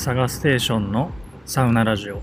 サガステーションのサウナラジオ。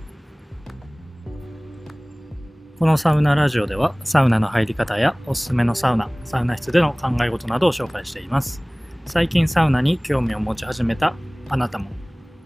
このサウナラジオではサウナの入り方やおすすめのサウナサウナ室での考え事などを紹介しています。最近サウナに興味を持ち始めたあなたも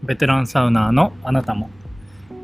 ベテランサウナーのあなたも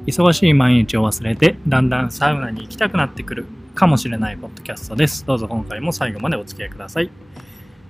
忙しい毎日を忘れてだんだんサウナに行きたくなってくるかもしれないポッドキャストです。どうぞ今回も最後までお付き合いください。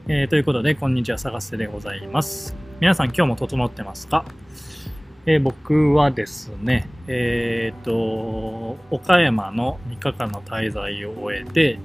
えー、ということで、こんにちは、探せでございます。皆さん、今日も整ってますか？えー、僕はですね、えっ、ー、と、岡山の3日間の滞在を終えて、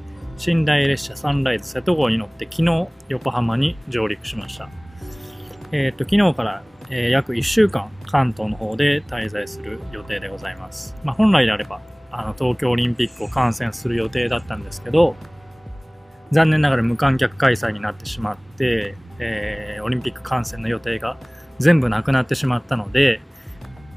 寝台列車サンライズ瀬戸号に乗って昨日横浜に上陸しました。えっ、ー、と、昨日から、え、約1週間関東の方で滞在する予定でございます。まあ、本来であれば、あの、東京オリンピックを観戦する予定だったんですけど、残念ながら無観客開催になってしまって、えー、オリンピック観戦の予定が全部なくなってしまったので、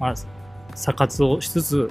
まあ、査活をしつつ、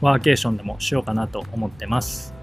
ワーケーションでもしようかなと思ってます。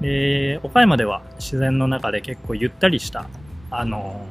で、岡山では自然の中で結構ゆったりした、あの、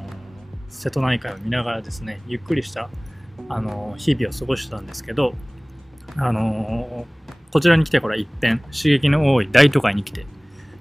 瀬戸内海を見ながらですね、ゆっくりした、あの、日々を過ごしてたんですけど、あの、こちらに来てから一変、刺激の多い大都会に来て、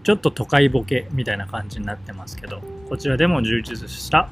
ちょっと都会ボケみたいな感じになってますけど、こちらでも充実した、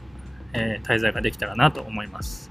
えー、滞在ができたらなと思います。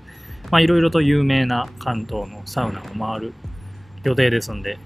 まあ、いろいろと有名な関東のサウナを回る予定ですんで、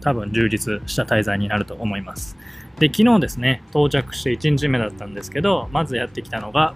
多分充実した滞在になると思います。で、昨日ですね、到着して1日目だったんですけど、まずやってきたのが、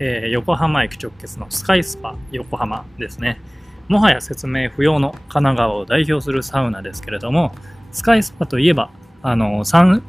えー、横浜駅直結のスカイスパ横浜ですね。もはや説明不要の神奈川を代表するサウナですけれども、スカイスパといえばあの、サウ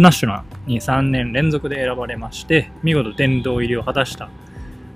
ナシュナに3年連続で選ばれまして、見事殿堂入りを果たした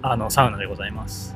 あのサウナでございます。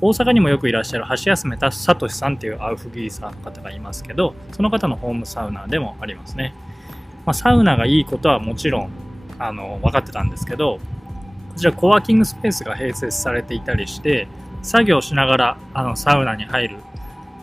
大阪にもよくいらっしゃる橋休めた聡さんっていうアウフギーサーの方がいますけど、その方のホームサウナでもありますね。まあ、サウナがいいことはもちろんあの分かってたんですけど、こちらコワーキングスペースが併設されていたりして、作業しながらあのサウナに入る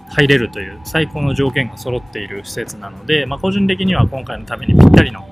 入れるという最高の条件が揃っている施設なので、まあ、個人的には今回のためにぴったりの、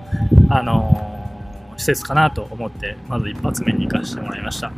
あのー、施設かなと思ってまず一発目に行かせてもらいました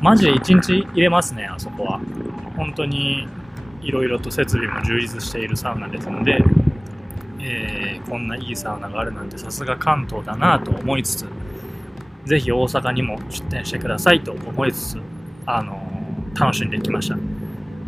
マジで1日入れますねあそこは本当にいろいろと設備も充実しているサウナですので、えー、こんないいサウナがあるなんてさすが関東だなと思いつつぜひ大阪にも出店してくださいと思いつつ、あのー、楽しんできました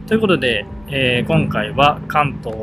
ということで、えー、今回は関東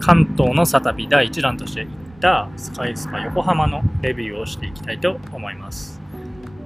関東のサタビ第1弾として行ったスカイスカ横浜のレビューをしていきたいと思います。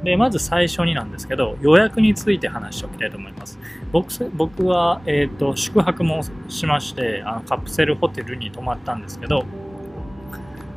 でまず最初になんですけど予約について話しておきたいと思います。僕僕は、えーと、宿泊もしましてあのカプセルホテルに泊まったんですけど、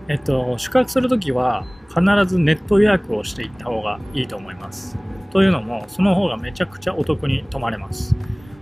えっと、宿泊するときは必ずネット予約をしていった方がいいと思います。というのもその方がめちゃくちゃお得に泊まれます。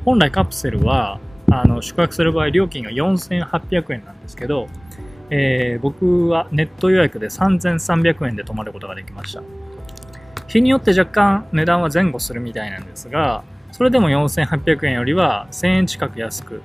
本来カプセルはあの宿泊する場合料金が4800円なんですけど、えー、僕はネット予約で3300円で泊まることができました日によって若干値段は前後するみたいなんですがそれでも4800円よりは1000円近く安く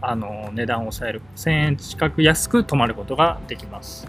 あの値段を抑える1000円近く安く泊まることができます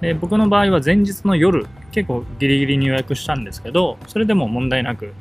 で僕の場合は前日の夜結構ギリギリに予約したんですけどそれでも問題なく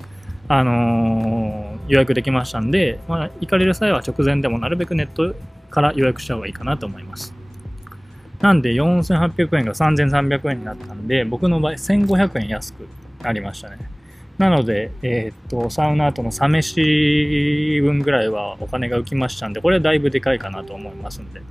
あのー、予約できましたんで、まあ、行かれる際は直前でもなるべくネットから予約した方がいいかなと思います。なんで4800円が3300円になったんで、僕の場合1500円安くなりましたね。なので、えー、っと、サウナ後のサ飯分ぐらいはお金が浮きましたんで、これはだいぶでかいかなと思いますんで、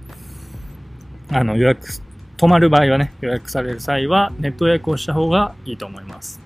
あの予約、泊まる場合はね、予約される際はネット予約をした方がいいと思います。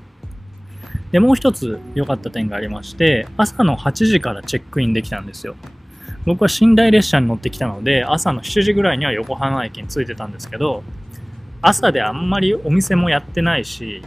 で、もう一つ良かった点がありまして、朝の8時からチェックインできたんですよ。僕は寝台列車に乗ってきたので、朝の7時ぐらいには横浜駅に着いてたんですけど、朝であんまりお店もやってないし、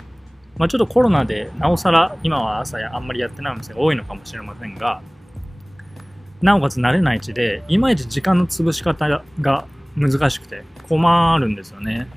まあ、ちょっとコロナでなおさら今は朝あんまりやってないお店が多いのかもしれませんが、なおかつ慣れない地で、いまいち時間の潰し方が難しくて困るんですよね。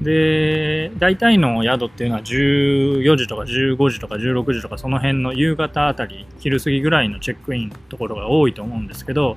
で、大体の宿っていうのは14時とか15時とか16時とかその辺の夕方あたり、昼過ぎぐらいのチェックインところが多いと思うんですけど、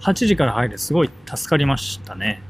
8時から入るすごい助かりましたね。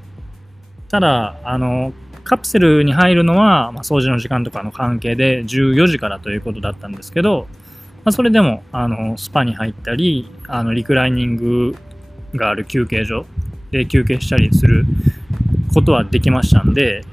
ただ、あの、カプセルに入るのは、まあ、掃除の時間とかの関係で14時からということだったんですけど、まあ、それでもあのスパに入ったりあのリクライニングがある休憩所で休憩したりすることはできましたんで、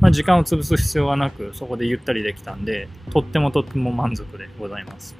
まあ、時間を潰す必要はなくそこでゆったりできたんでとってもとっても満足でございます。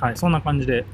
はいそんな感じで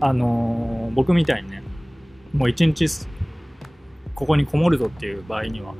あのー、僕みたいにねもう一日ここにこもるぞっていう場合には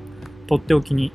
とっておきに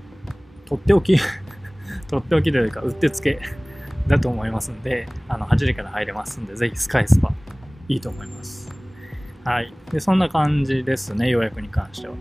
とっておき とっておきというかうってつけだと思いますんであの8時から入れますんでぜひスカイスパいいと思います。はい。でそんな感じですね予約に関しては。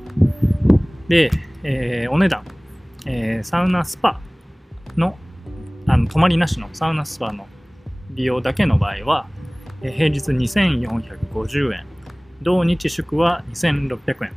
で、えー、お値段、えー、サウナスパのあの泊まりなしのサウナスパの利用だけの場合は、えー、平日2450円同日祝は2600円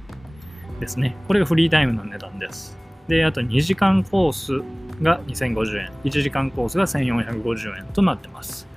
ですね。これがフリータイムの値段です。で、あと2時間コースが2050円、1時間コースが1450円となってます。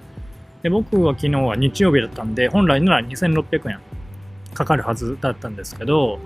で僕は昨日は日曜日だったんで、本来なら2600円かかるはずだったんですけど、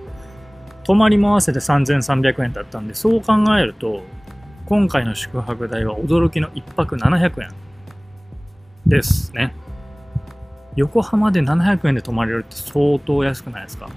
泊まりも合わせて3300円だったんで、そう考えると、今回の宿泊代は驚きの1泊700円ですね。横浜で700円で泊まれるって相当安くないですか？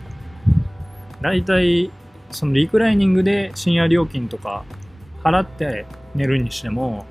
大体そのリクライニングで深夜料金とか払って寝るにしても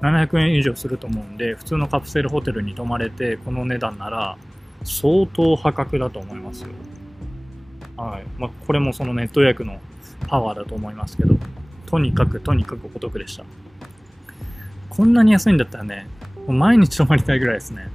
700円以上すると思うんで普通のカプセルホテルに泊まれてこの値段なら相当破格だと思いますよ。はいまあ、これもそのネット予約のパワーだと思いますけどとにかくとにかくお得でした。こんなに安いんだったらねもう毎日泊まりたいぐらいですね。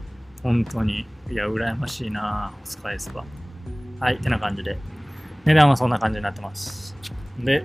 本当に。いや、羨ましいなスカイスパ。はい、てな感じで。値段はそんな感じになってます。で、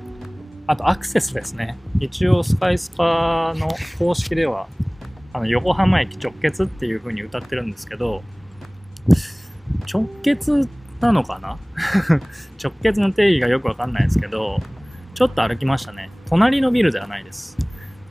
あとアクセスですね。一応スカイスパの公式では、あの横浜駅直結っていう風に歌ってるんですけど、直結なのかな？直結の定義がよくわかんないですけど、ちょっと歩きましたね。隣のビルではないです。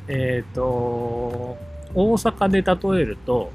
えっ、ー、と、大阪で例えると、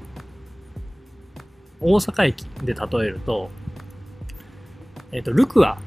大阪駅で例えると、えっ、ー、と、ルクア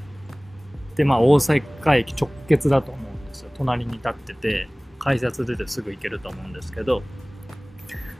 で、まあ、大阪駅直結だと思うんですよ。隣に立ってて、改札出てすぐ行けると思うんですけど、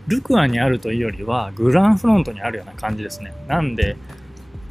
ルクアにあるというよりは、グランフロントにあるような感じですね。なんで、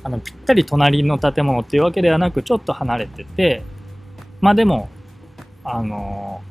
あの、ぴったり隣の建物っていうわけではなく、ちょっと離れてて、まあでも、あの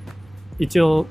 一応、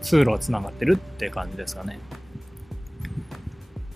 通路は繋がってるって感じですかね。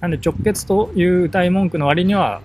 なんで直結という歌い文句の割には、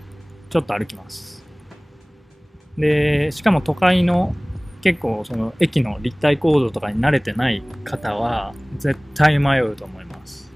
ちょっと歩きます。で、しかも都会の結構その駅の立体構造とかに慣れてない方は絶対迷うと思います。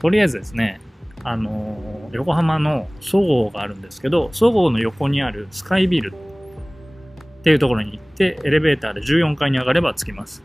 とりあえずですね、あの横浜のそごうがあるんですけど、そごうの横にあるスカイビルっていうところに行って、エレベーターで14階に上がれば着きます。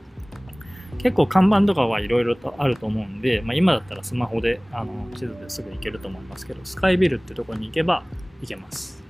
結構看板とかはいろいろとあると思うんで、まあ、今だったらスマホであの地図ですぐ行けると思いますけど、スカイビルってとこに行けば行けます。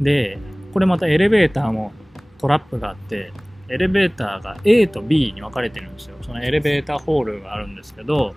で、これまたエレベーターもトラップがあって、エレベーターが A と B に分かれてるんですよ。そのエレベーターホールがあるんですけど、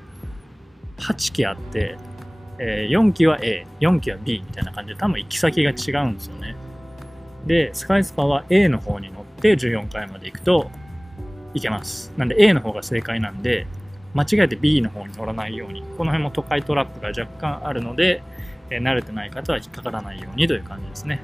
8機あって、えー、4機は A、4機は B みたいな感じで多分行き先が違うんですよね。で、スカイスパは A の方に乗って14階まで行くと行けます。なんで A の方が正解なんで、間違えて B の方に乗らないように、この辺も都会トラップが若干あるので、えー、慣れてない方は引っかからないようにという感じですね。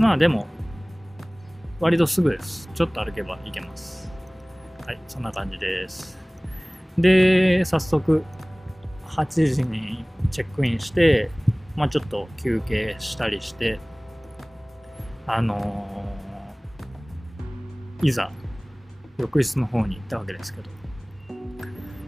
まあでも、割とすぐです。ちょっと歩けば行けます。はい、そんな感じです。で、早速、8時にチェックインして、まあちょっと休憩したりして、あのー、いざ、浴室の方に行ったわけですけど、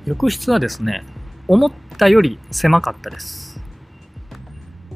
浴室はですね、思ったより狭かったです。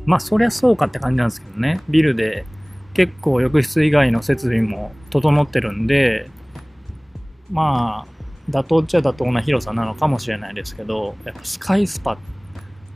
まあそりゃそうかって感じなんですけどね、ビルで結構浴室以外の設備も整ってるんで、まあ、妥当っちゃ妥当な広さなのかもしれないですけど、やっぱスカイスパ、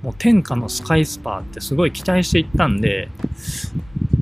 もう天下のスカイスパってすごい期待していったんで、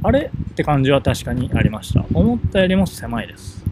あれって感じは確かにありました。思ったよりも狭いです。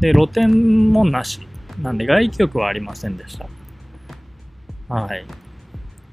で、露天もなし。なんで外気浴はありませんでした。はい。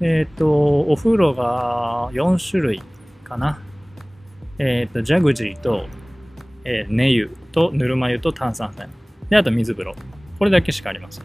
えっ、ー、と、お風呂が4種類かな。えっ、ー、と、ジャグジーと、えー、寝湯とぬるま湯と炭酸泉。で、あと水風呂。これだけしかありません。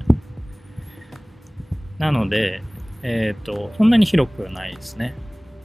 なので、えっ、ー、と、そんなに広くないですね。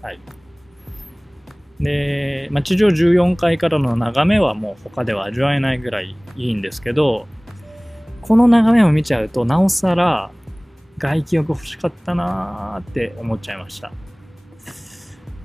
はい。で、まあ、地上14階からの眺めはもう他では味わえないぐらいいいんですけど、この眺めを見ちゃうと、なおさら外気浴欲しかったなーって思っちゃいました。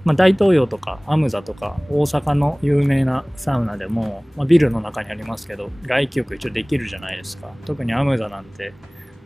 まあ、大東洋とかアムザとか大阪の有名なサウナでも、まあ、ビルの中にありますけど外気浴一応できるじゃないですか。特にアムザなんて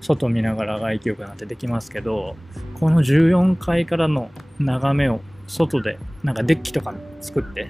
外見ながら外気浴なんてできますけどこの14階からの眺めを外でなんかデッキとか作って、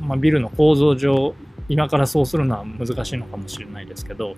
まあ、ビルの構造上今からそうするのは難しいのかもしれないですけど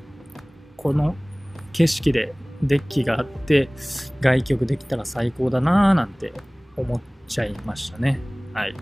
この景色でデッキがあって外気浴できたら最高だなーなんて思っちゃいましたね。はい。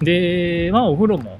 でまあお風呂も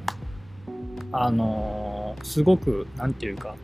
あのー、すごく何て言うか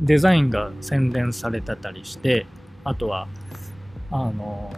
デザインが洗練されてたりしてあとはあの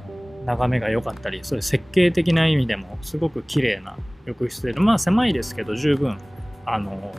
眺めが良かったりそういう設計的な意味でもすごく綺麗な浴室でまあ狭いですけど十分あの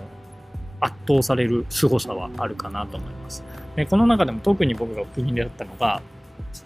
圧倒される凄さはあるかなと思います。でこの中でも特に僕がお気に入りだったのが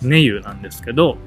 寝湯なんですけど、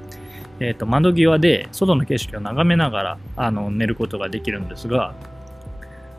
えーと、窓際で外の景色を眺めながらあの寝ることができるんですが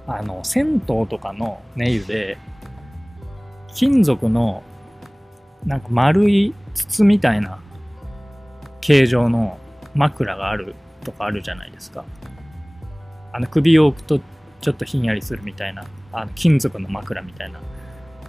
あの銭湯とかの寝湯で金属のなんか丸い筒みたいな形状の枕があるとかあるじゃないですか。あの首を置くとちょっとひんやりするみたいなあの金属の枕みたいな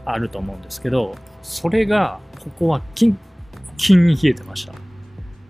あると思うんですけどそれがここは金金に冷えてました。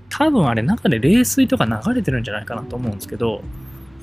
多分あれ中で冷水とか流れてるんじゃないかなと思うんですけど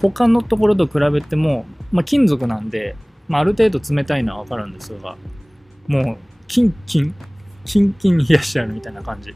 他のところと比べても、まあ、金属なんで、まあ、ある程度冷たいのはわかるんですがもうキンキンキンキンに冷やしてあるみたいな感じ。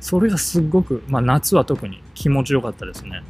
それがすっごく、まあ、夏は特に気持ちよかったですね。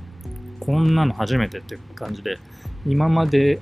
こんなの初めてっていう感じで今まで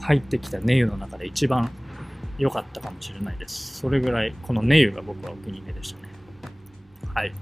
入ってきたネ湯の中で一番良かったかもしれないです。それぐらいこのネ湯が僕はお気に入りでしたね。はい。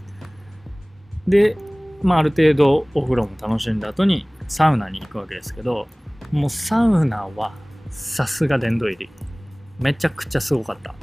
で、まあ、ある程度お風呂も楽しんだ後にサウナに行くわけですけどもうサウナはさすが殿堂入り。めちゃくちゃすごかった。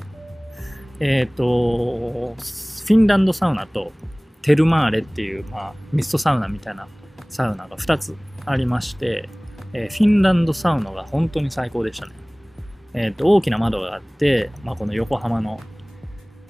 えっ、ー、とフィンランドサウナとテルマーレっていう、まあ、ミストサウナみたいなサウナが2つありまして、えー、フィンランドサウナが本当に最高でしたね。えーと、大きな窓があって、まあ、この横浜の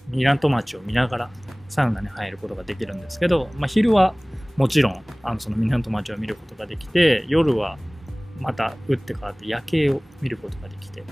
港町を見ながらサウナに入ることができるんですけど、まあ、昼はもちろんあのその港町を見ることができて夜はまた打って変わって夜景を見ることができて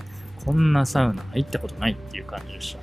こんなサウナ入ったことないっていう感じでした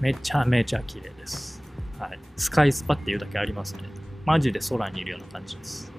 めちゃめちゃ綺麗ですはい、スカイスパっていうだけありますね。マジで空にいるような感じです。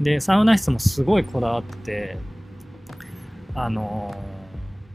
で、サウナ室もすごいこだわって、あのー、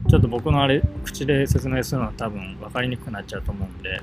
ちょっと僕のあれ、口で説明するのは多分分かりにくくなっちゃうと思うんで、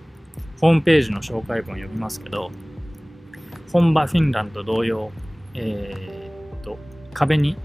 ホームページの紹介文を読みますけど、本場フィンランド同様、えー、っと、壁に、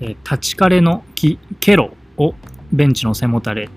えー、立ち枯れの木、ケロをベンチの背もたれ、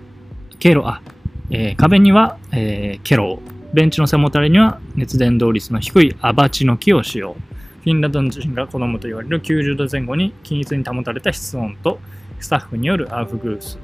ケロ、あ、えー、壁には、えー、ケロをベンチの背もたれには熱伝導率の低いアバチの木を使用。フィンランド人が好むと言われる90度前後に均一に保たれた室温とスタッフによるアウフグース、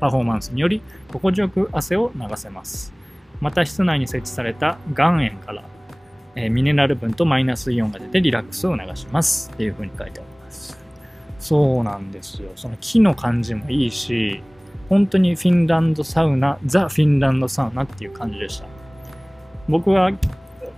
パフォーマンスにより心地よく汗を流せます。また室内に設置された岩塩から、えー、ミネラル分とマイナスイオンが出てリラックスを促しますっていう風に書いてあります。そうなんですよ。その木の感じもいいし、本当にフィンランドサウナ、ザ・フィンランドサウナっていう感じでした。僕は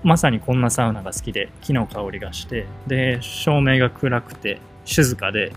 まさにこんなサウナが好きで木の香りがしてで照明が暗くて静かで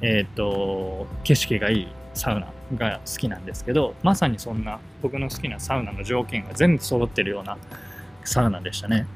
えっ、ー、と景色がいいサウナが好きなんですけどまさにそんな僕の好きなサウナの条件が全部揃ってるようなサウナでしたね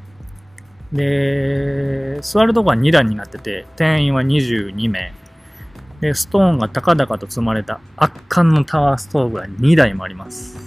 で座るとこは2段になってて定員は22名でストーンが高々と積まれた圧巻のタワーストーブが2台もあります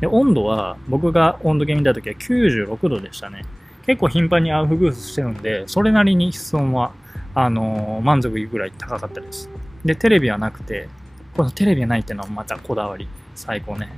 で、温度は、僕が温度計見た時は96度でしたね。結構頻繁にアウフグースしてるんで、それなりに室温は、あのー、満足いくらい高かったです。で、テレビはなくて、このテレビがないっていうのはまたこだわり。最高ね。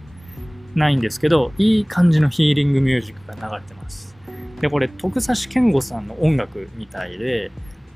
ないんですけど、いい感じのヒーリングミュージックが流れてます。で、これ、徳指健吾さんの音楽みたいで、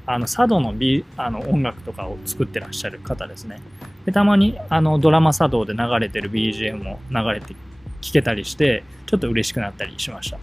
あの、佐渡のビあの音楽とかを作ってらっしゃる方ですね。で、たまに、あの、ドラマ佐渡で流れてる BGM も流れて聞けたりしてちょっと嬉しくなったりしました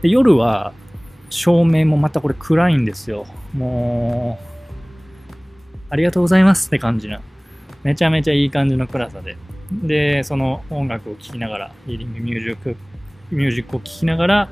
で夜は照明もまたこれ暗いんですよもうありがとうございますって感じのめちゃめちゃいい感じの暗さで。でその音楽を聴きながらヒーリングミュージックミュージックを聴きながら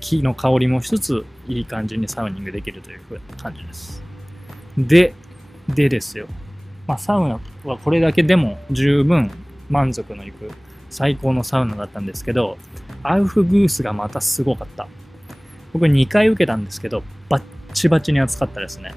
木の香りも一ついい感じにサウニングできるという感じです。ででですよ、まあ、サウナはこれだけでも十分満足のいく最高のサウナだったんですけどアウフグースがまたすごかった。僕2回受けたんですけどバッチバチに暑かったですね。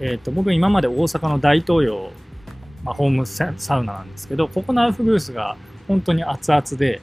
えっ、ー、と僕今まで大阪の大東洋、まあ、ホームサウナなんですけどここのアウフグースが本当に熱々で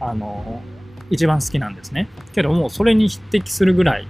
あの一番好きなんですね。けどもうそれに匹敵するぐらい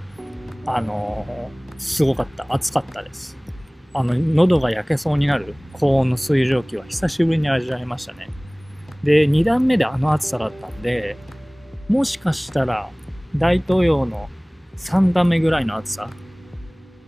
あのすごかった。暑かったです。あの喉が焼けそうになる高温の水蒸気は久しぶりに味わいましたね。で2段目であの暑さだったんでもしかしたら大東洋の3段目ぐらいの暑さ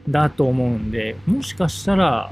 だと思うんでもしかしたら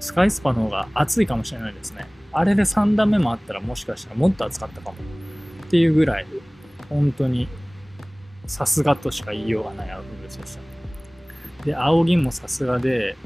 スカイスパの方が暑いかもしれないですね。あれで3段目もあったらもしかしたらもっと暑かったかもっていうぐらい本当にさすがとしか言いようがないアウフグースでした。で青銀もさすがで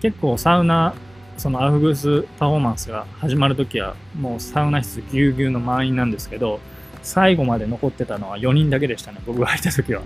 結構サウナそのアウフグースパフォーマンスが始まるときはもうサウナ室ぎゅうぎゅうの満員なんですけど最後まで残ってたのは4人だけでしたね僕が入った時は。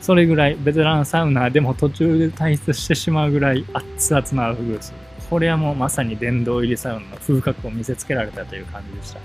それぐらいベテランサウナーでも途中で退出してしまうぐらい熱々のアウフグース。これはもうまさに殿堂入りサウナの風格を見せつけられたという感じでした。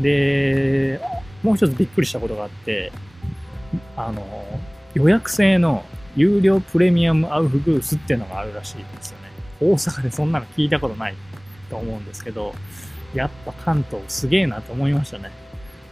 でもう一つびっくりしたことがあってあの予約制の有料プレミアムアウフグースっていうのがあるらしいんですよね。大阪でそんなの聞いたことないと思うんですけどやっぱ関東すげえなと思いましたね。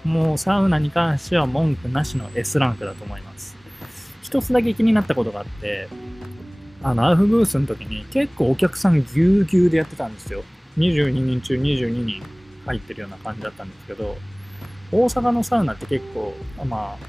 もうサウナに関しては文句なしの S ランクだと思います。一つだけ気になったことがあってあのアウフグースの時に結構お客さんぎゅうぎゅうでやってたんですよ。22人中22人入ってるような感じだったんですけど大阪のサウナって結構まあ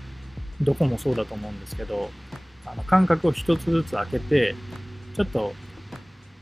どこもそうだと思うんですけどあの間隔を一つずつ開けてちょっと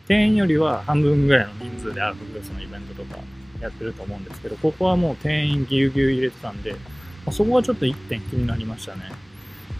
定員よりは半分ぐらいの人数でアルフグースのイベントとかやってると思うんですけどここはもう定員ぎゅうぎゅう入れてたんで、まあ、そこはちょっと一点気になりましたね。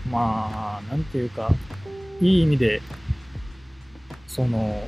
まあなんていうかいい意味でその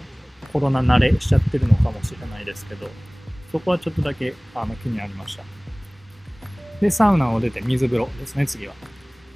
コロナ慣れしちゃってるのかもしれないですけどそこはちょっとだけあの気になりましたで、サウナを出て水風呂ですね、次は。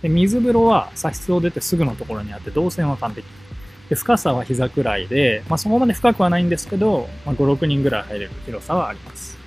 で、水風呂は茶室を出てすぐのところにあって、動線は完璧。で、深さは膝くらいで、まあ、そこまで深くはないんですけど、まあ、5、6人ぐらい入れる広さはあります。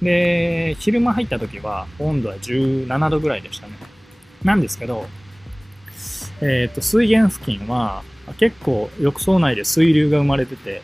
で、昼間入った時は温度は17度ぐらいでしたね。なんですけど、えっ、ー、と、水源付近は結構浴槽内で水流が生まれてて、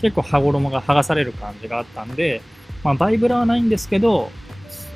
結構羽衣が剥がされる感じがあったんで、まあ、バイブラはないんですけど、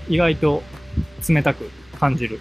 意外と冷たく感じる。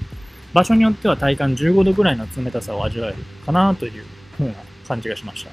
場所によっては体感15度ぐらいの冷たさを味わえるかなという風な感じがしました。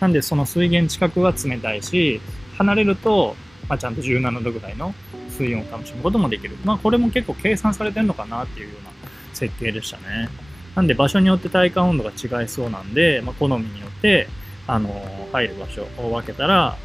なんでその水源近くは冷たいし、離れると、まあ、ちゃんと17度ぐらいの水温を楽しむこともできる。まあこれも結構計算されてるのかなっていうような設計でしたね。なんで場所によって体感温度が違いそうなんで、まあ、好みによって、あの、入る場所を分けたら、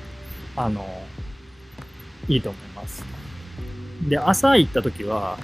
あの、いいと思います。で、朝行った時は、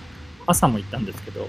朝も行ったんですけど、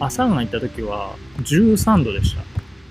朝ウナ行った時は13度でした。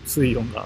水温が。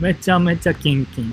めちゃめちゃキンキン。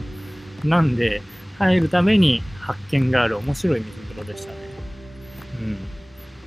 なんで、入るために発見がある面白い水風呂でしたね。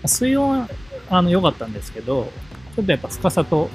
うん。水温はあの良かったんですけど、ちょっとやっぱ深さと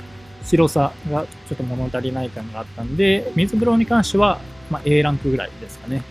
広さがちょっと物足りない感があったんで、水風呂に関しては、まあ、A ランクぐらいですかね。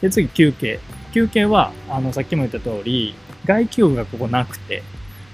で、次、休憩。休憩は、あの、さっきも言った通り、外気浴がここなくて、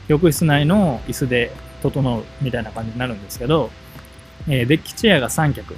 浴室内の椅子で整うみたいな感じになるんですけど、えー、デッキチェアが3脚。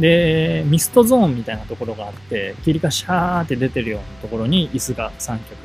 で、ミストゾーンみたいなところがあって、霧がシャーって出てるようなところに椅子が3脚。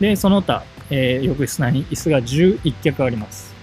で、その他、えー、浴室内に椅子が11脚あります。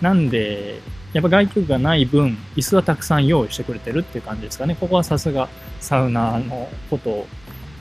なんで、やっぱ外気浴がない分、椅子はたくさん用意してくれてるっていう感じですかね。ここはさすがサウナのことを、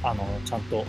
あの、ちゃんと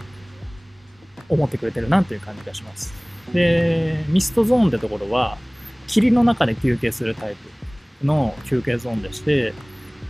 思ってくれてるなという感じがします。で、ミストゾーンってところは、霧の中で休憩するタイプの休憩ゾーンでして、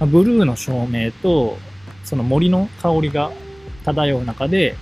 ブルーの照明と、その森の香りが漂う中で、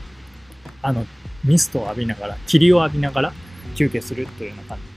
あの、ミストを浴びながら、霧を浴びながら休憩するというような感じ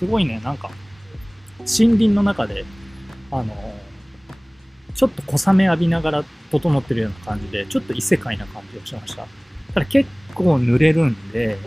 す。ごいね、なんか、森林の中で、あの、ちょっと小雨浴びながら整ってるような感じで、ちょっと異世界な感じがしました。ただ結構濡れるんで、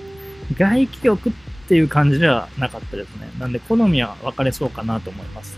外気浴っていう感じではなかったですね。なんで好みは分かれそうかなと思います。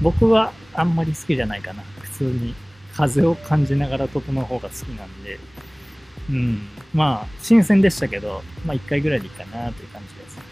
僕はあんまり好きじゃないかな。普通に風を感じながら整う方が好きなんで、うん。まあ、新鮮でしたけど、まあ一回ぐらいでいいかなという感じです。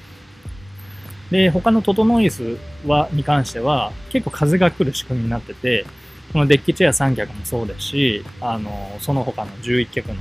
で、他の整い椅子は、に関しては、結構風が来る仕組みになってて、このデッキチェア3脚もそうですし、あの、その他の11脚の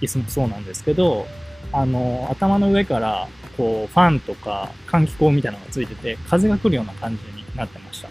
椅子もそうなんですけど、あの、頭の上から、こう、ファンとか換気口みたいなのがついてて、風が来るような感じになってました。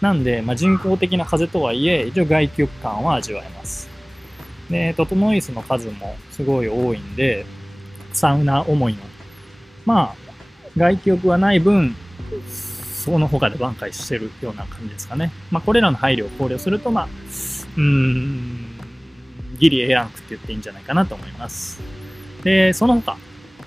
なんで、まあ、人工的な風とはいえ、一応外気浴感は味わえます。で、整い椅子の数もすごい多いんで、サウナ思いの。まあ、外気浴はない分、その他で挽回してるような感じですかね。まあ、これらの配慮を考慮すると、まあ、うん、ギリ A ランクって言っていいんじゃないかなと思います。で、その他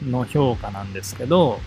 の評価なんですけど、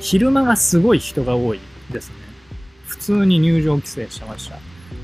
昼間がすごい人が多いですね。普通に入場規制してました。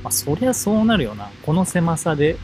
まあ、そりゃそうなるよな。この狭さで、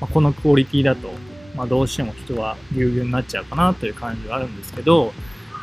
まあ、このクオリティだと、まあ、どうしても人はぎゅうぎゅうになっちゃうかなという感じはあるんですけど、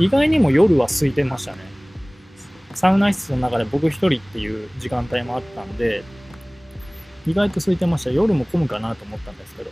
意外にも夜は空いてましたね。サウナ室の中で僕一人っていう時間帯もあったんで、意外と空いてました。夜も混むかなと思ったんですけど。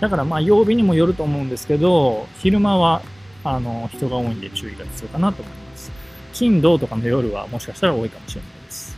だからまあ曜日にもよると思うんですけど、昼間はあの人が多いんで注意が必要かなと思います。金、土とかの夜はもしかしたら多いかもしれないです。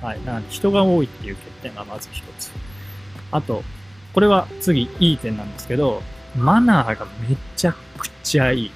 はい。なので人が多いっていう欠点がまず一つ。あと、これは次いい点なんですけど、マナーがめちゃくちゃいい。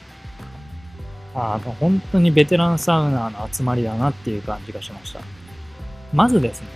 あの、本当にベテランサウナーの集まりだなっていう感じがしました。まずですね、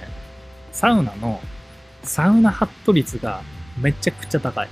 サウナのサウナハット率がめちゃくちゃ高い。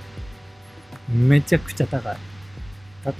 めちゃくちゃ高い。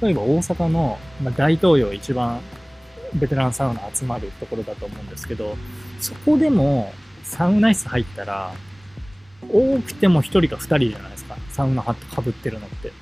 例えば大阪の、ま、大東洋一番ベテランサウナ集まるところだと思うんですけど、そこでもサウナ室入ったら、多くても1人か2人じゃないですか。サウナハット被ってるのって。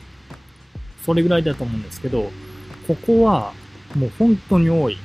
それぐらいだと思うんですけど、ここはもう本当に多い。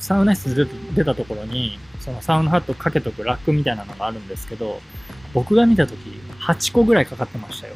サウナ室出たところに、そのサウナハットかけとくラックみたいなのがあるんですけど、僕が見たとき、8個ぐらいかかってましたよ。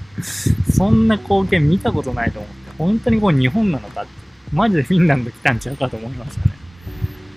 そんな光景見たことないと思って、本当にこう日本なのかって、マジでフィンランド来たんちゃうかと思いましたね。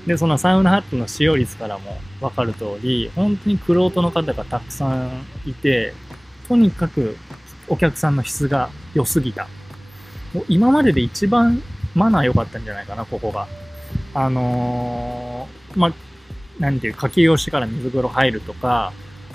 で、そのサウナハットの使用率からもわかる通り、本当にクロートの方がたくさんいて、とにかくお客さんの質が良すぎた。もう今までで一番マナー良かったんじゃないかな、ここが。あのー、まあ、なんていう、かけをしてから水風呂入るとか、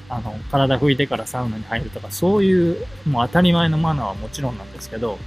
あの、体拭いてからサウナに入るとか、そういう、もう当たり前のマナーはもちろんなんですけど、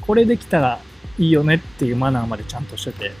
これできたらいいよねっていうマナーまでちゃんとしてて、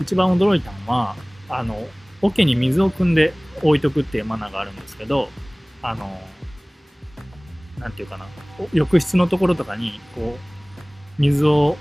一番驚いたのは、あの、桶に水を汲んで置いとくっていうマナーがあるんですけど、あの、なんていうかな、浴室のところとかに、こう、水を、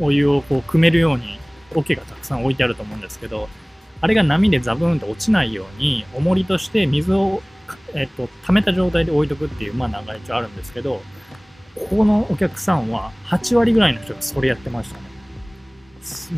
お湯をこう汲めるように桶がたくさん置いてあると思うんですけど、あれが波でザブーンと落ちないように、重りとして水を、えっと、溜めた状態で置いとくっていうマナーが一応あるんですけど、ここのお客さんは8割ぐらいの人がそれやってましたね。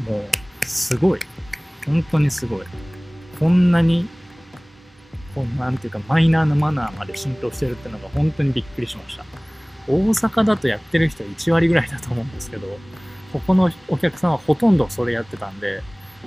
もう、すごい。本当にすごい。こんなに、こうなんていうかマイナーなマナーまで浸透してるっていうのが本当にびっくりしました。大阪だとやってる人1割ぐらいだと思うんですけど、ここのお客さんはほとんどそれやってたんで、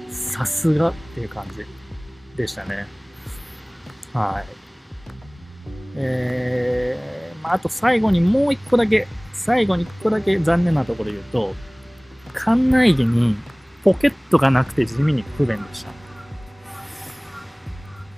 さすがっていう感じでしたね。はい。えー、まあ、あと最後にもう一個だけ、最後に一個だけ残念なところ言うと、館内着にポケットがなくて地味に不便でした。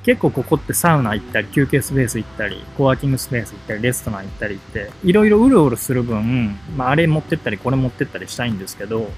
結構ここってサウナ行ったり、休憩スペース行ったり、コワーキングスペース行ったり、レストラン行ったりって、いろいろうろうろする分、まあ、あれ持ってったり、これ持ってったりしたいんですけど、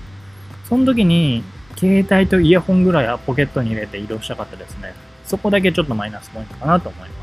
その時に、携帯とイヤホンぐらいはポケットに入れて移動したかったですね。そこだけちょっとマイナスポイントかなと思います。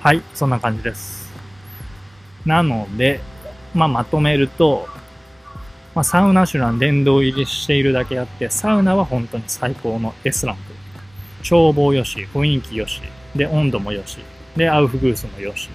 はい、そんな感じです。なので、まあ、まとめると、まあ、サウナシュラン殿堂入りしているだけあって、サウナは本当に最高の S ラン。眺望よし、雰囲気よし、で、温度もよし、で、アウフグースもよし。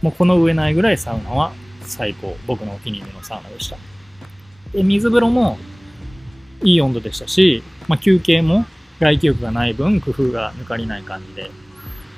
もうこの上ないぐらいサウナは最高。僕のお気に入りのサウナでした。で、水風呂もいい温度でしたし、まあ、休憩も外気浴がない分工夫が抜かりない感じで、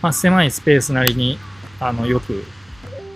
まあ、狭いスペースなりにあのよく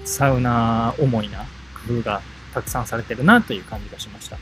サウナ思いな工夫がたくさんされてるなという感じがしました。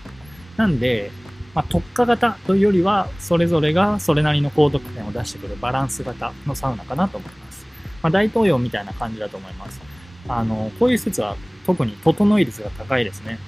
なんで、まあ、特化型というよりは、それぞれがそれなりの高得点を出してくるバランス型のサウナかなと思います。まあ、大東洋みたいな感じだと思います。あの、こういう施設は特に整い率が高いですね。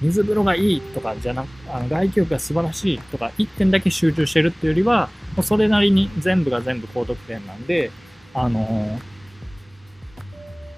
水風呂がいいとかじゃなく、あの外気浴が素晴らしいとか、1点だけ集中してるっていうよりは、もうそれなりに全部が全部高得点なんで、あのー、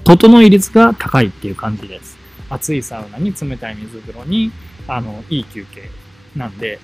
整い率が高いっていう感じです。暑いサウナに冷たい水風呂に、あの、いい休憩なんで、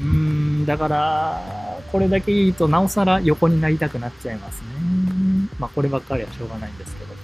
うーん、だから、これだけいいとなおさら横になりたくなっちゃいますね。まあ、こればっかりはしょうがないんですけど。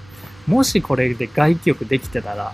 もしこれで外気浴できてたら、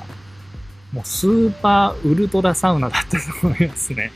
もうスーパーウルトラサウナだったと思いますね。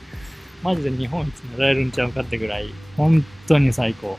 マジで日本一狙えるんちゃうかってぐらい、本当に最高。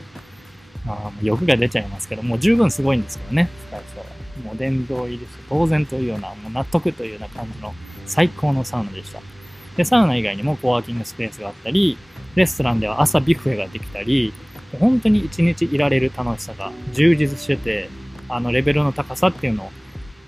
あ、欲が出ちゃいますけど、もう十分すごいんですけどね、スカイスは。もう殿堂入りして当然というような、もう納得というような感じの最高のサウナでした。で、サウナ以外にもコワーキングスペースがあったり、レストランでは朝ビュッフェができたり、本当に一日いられる楽しさが充実してて、あのレベルの高さっていうのを、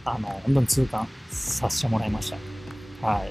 あの、本当に痛感させてもらいました。はい。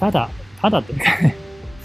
ただ、ただっていうかね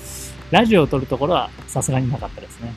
ラジオを撮るところはさすがになかったですね。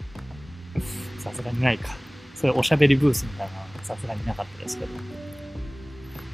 さすがにないか。そういうおしゃべりブースみたいなのはさすがになかったですけど。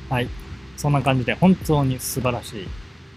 はい。そんな感じで本当に素晴らしい、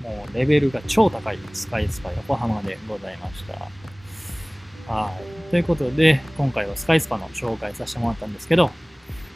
もうレベルが超高いスカイスパ横浜でございました。はい。ということで、今回はスカイスパの紹介させてもらったんですけど、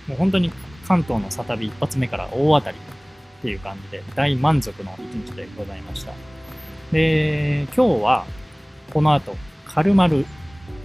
もう本当に関東のサタビ一発目から大当たりっていう感じで大満足の一日でございました。で、今日はこの後、カルマル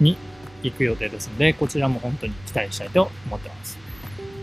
に行く予定ですので、こちらも本当に期待したいと思ってます。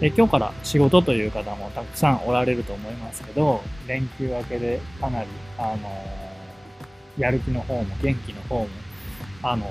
で今日から仕事という方もたくさんおられると思いますけど、連休明けでかなり、あの、やる気の方も元気の方も、あの、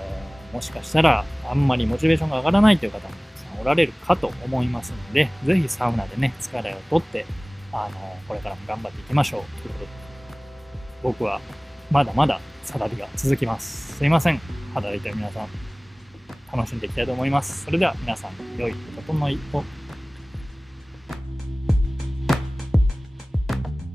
もしかしたらあんまりモチベーションが上がらないという方もたくさんおられるかと思いますので、ぜひサウナでね、疲れをとって、あの、これからも頑張っていきましょうということで、僕はまだまだサラリが続きます。すいません。働いてる皆さん、楽しんでいきたいと思います。それでは皆さん、良い整いを